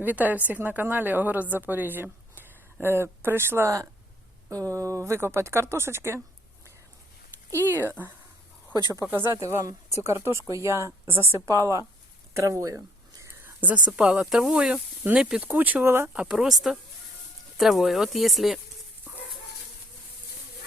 Вітаю всіх на каналі Огород Запоріжжя. Е, прийшла е, викопати картошечки і хочу показати вам цю картошку я засипала травою. Засипала травою, не підкучувала, а просто травою. От якщо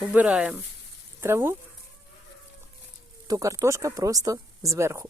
вбираємо траву, то картошка просто зверху.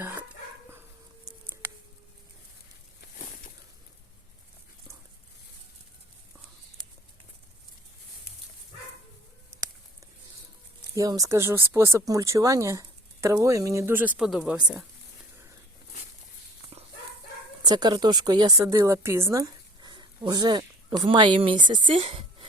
Так. Я вам скажу, спосіб мульчування травою мені дуже сподобався. Цю картошку я садила пізно, вже в маї місяці,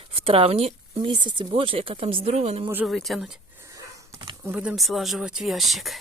в травні місяці. Боже, яка там здорова, не можу витягнути. Будемо слажувати в ящик.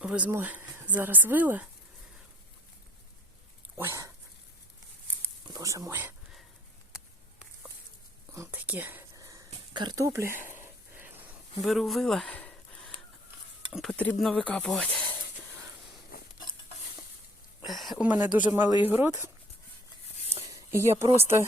Возьму зараз вила. Ой, боже мой. Ось такі картоплі. Беру вила. Потрібно викапувати. У мене дуже малий город. І я просто,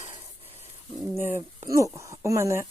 е, ну, у мене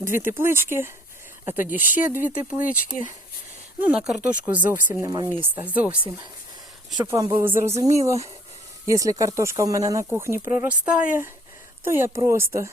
дві теплички, а тоді ще дві теплички. Ну, на картошку зовсім нема міста. Зовсім. Щоб вам було зрозуміло, якщо картошка в мене на кухні проростає, то я просто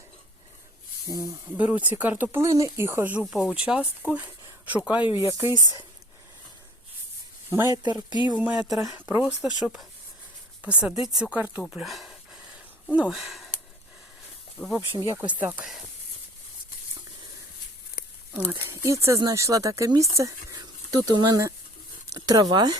беру ці картоплини і хожу по участку, шукаю якийсь метр, пів метра, просто щоб посадити цю картоплю. Ну, в общем, якось так. От. І це знайшла таке місце. Тут у мене трава. Е,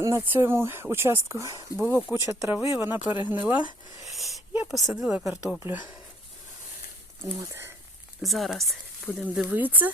На цьому участку було куча трави, вона перегнила. Я посадила картоплю. От. Зараз будемо дивитися,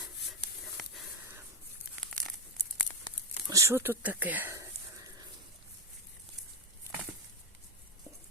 що тут таке.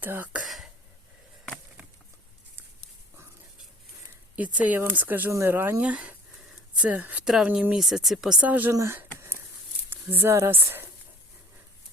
Так. І це я вам скажу не рання. Це в травні місяці посаджено. Зараз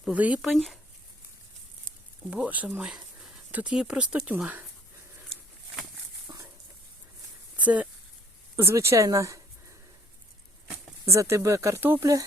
липень. Боже мой, тут є просто тьма. Це звичайна за тебе картопля.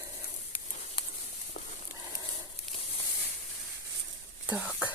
Так,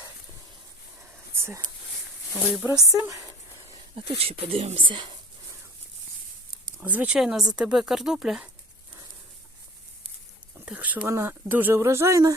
це вибросимо. А тут ще подивимося. Звичайно, за тебе картопля. Так що вона дуже врожайна.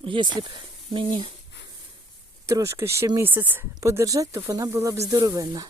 Якщо б мені трошки ще місяць подержати, то вона була б здоровенна.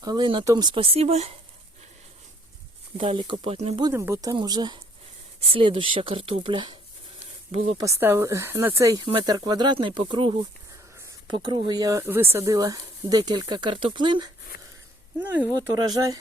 Але на тому спасіба. Далі копати не будемо, бо там уже слідуща картопля. Було поставлено на цей метр квадратний по кругу. По кругу я висадила декілька картоплин. Ну і от урожай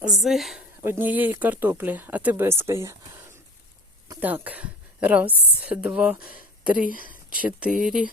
з однієї картоплі, атибеської. Так, раз, два, три, чотири,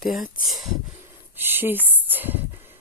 п'ять, шість,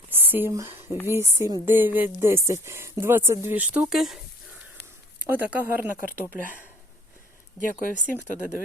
сім, вісім, дев'ять, десять. Двадцять дві штуки. Отака гарна картопля. Дякую всім, хто додивився.